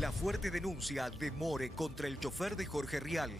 La fuerte denuncia de More contra el chofer de Jorge Rial.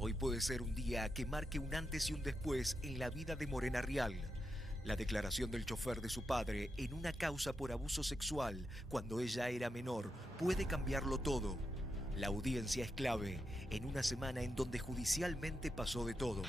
Hoy puede ser un día que marque un antes y un después en la vida de Morena Rial. La declaración del chofer de su padre en una causa por abuso sexual cuando ella era menor puede cambiarlo todo. La audiencia es clave en una semana en donde judicialmente pasó de todo.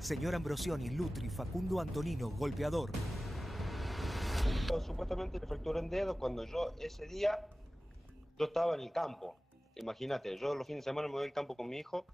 Señor Ambrosioni, Lutri, Facundo Antonino, golpeador. Supuestamente le fracturó en dedo cuando yo ese día yo estaba en el campo. Imagínate, yo los fines de semana me voy al campo con mi hijo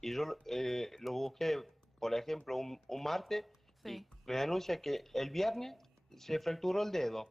y yo eh, lo busqué, por ejemplo, un, un martes y me denuncia que el viernes se fracturó el dedo.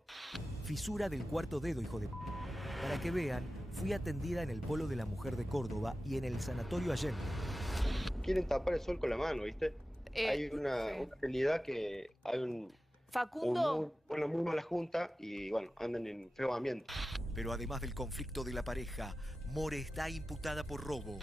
Fisura del cuarto dedo, hijo de... p***. Para que vean, fui atendida en el Polo de la Mujer de Córdoba y en el Sanatorio Allende. Quieren tapar el sol con la mano, ¿viste? Eh, hay una, sí. una realidad que hay un Facundo, muy- una muy mala junta y bueno, andan en feo ambiente. Pero además del conflicto de la pareja, More está imputada por robo.